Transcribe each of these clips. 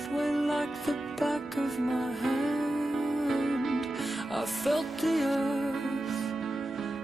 pathway like the back of my hand. I felt the earth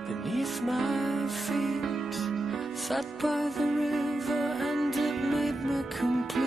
beneath my feet. Sat by the river and it made me complete.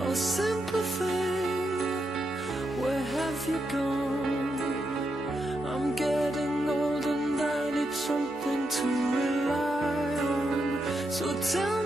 Oh, thing, where have you gone? I'm getting old and I need something to rely on. So tell me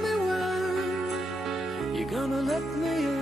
gonna let me in?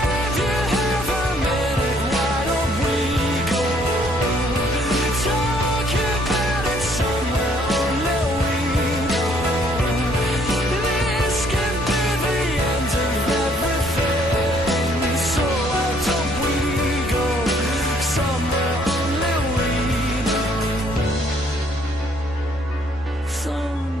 song.